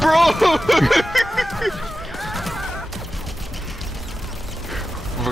we're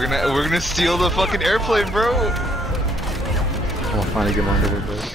gonna we're gonna steal the fucking airplane, bro. Oh, finally get my underwear back.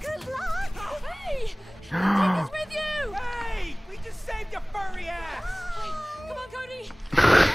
Good luck! Hey! Take us with you! Hey! We just saved your furry ass! Come on, Cody!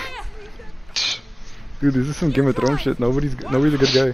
Dude, this is some Game of Thrones shit. Nobody's nobody's a good guy.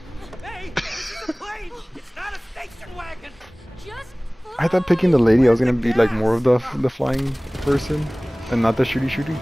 I thought picking the lady, I was gonna be like more of the the flying person, and not the shooty shooty.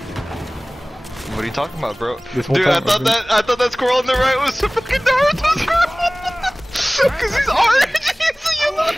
What are you talking about, bro? This whole Dude, I time I've thought been- that I thought that squirrel on the right was the fucking Naruto squirrel. Cause he's orange. He's a yellow.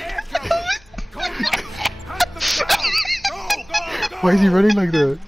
Why is he running like that?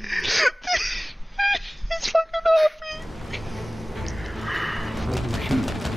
he's fucking happy.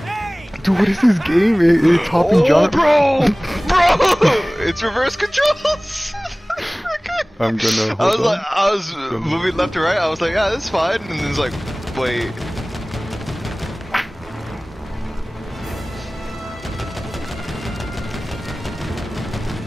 Hey! Dude, what is this game? It, it's hopping Oh, John. bro, bro, it's reverse controls. I'm gonna. I was hold like. I was moving left to right. I was like, yeah, that's fine. And then it's like, wait.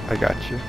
I got you.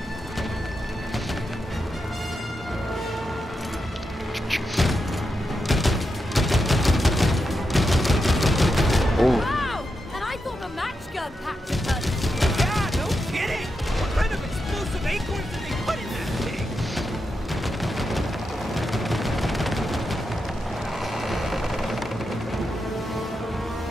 Oh, Wow! And I thought the match gun packed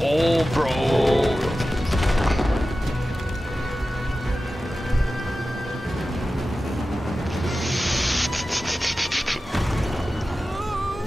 Oh, bro.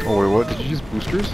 oh wait, what? Did you use boosters?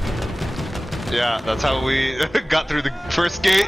Yeah, that's how we got through the first gate.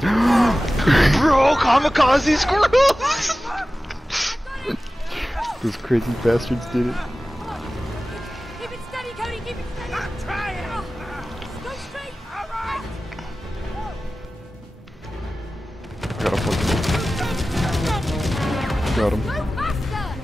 Bro, kamikaze squirrels! Those crazy bastards did it. Keep it steady, Cody, keep it steady! Got him. Go faster!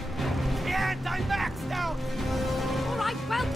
And I'm maxed out! Alright, well,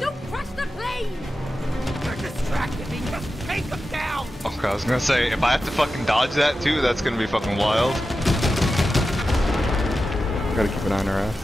don't crush the plane! They're distracting me! Just take them down! Okay, I was gonna say, if I have to fucking dodge that too, that's gonna be fucking wild. Gotta keep an eye on our ass.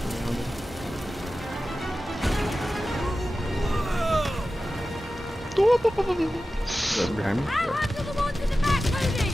Behind me? I'll Yeah. handle the ones in the back, Cody!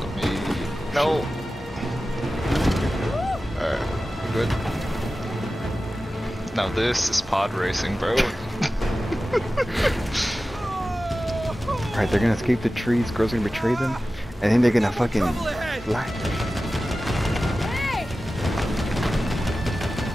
Let me... No. Alright, good. Now this is pod racing, bro. Alright, they're gonna escape the trees, girls gonna betray them, and then they're gonna fucking Trouble ahead! fly.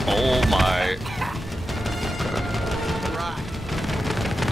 Oh my...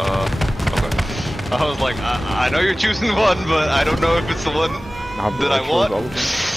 Uh, okay. I was like, I, I know you're choosing one, but I don't know if it's the one Nah, bro, that I chose want.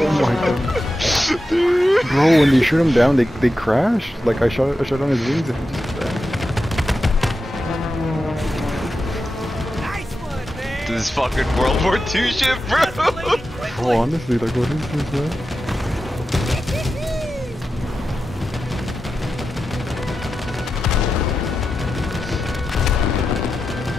All of them. Oh my god. Bro, when they shoot him down, they they crash. Like I shot I shot on his wings and he just. Nice one, man! This is fucking World War II shit, bro. Bro, honestly, like what is this, man?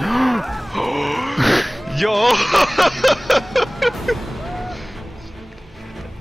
Yo.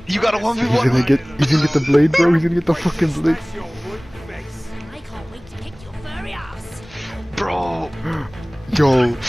you got a 1v1! He's gonna get he's gonna get the blade, bro. He's gonna get the fucking blade. That's your wood face! I can't wait to kick your furry ass! bro. Yo, Yo.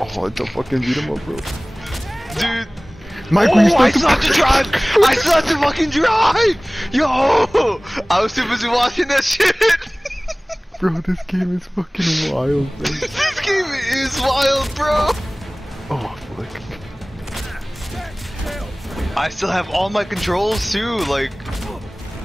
oh, it's a fucking beat him up, bro. Dude. Mike, oh, I still have to drive! I still have to fucking drive! Yo! I was too busy watching that shit! Bro, this game is fucking wild, man. this game is wild, bro! Oh, fuck. I still have all my controls too, like...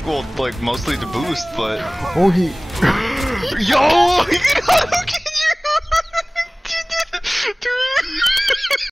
Well, like, mostly to boost, but... Oh, he... Yo! He got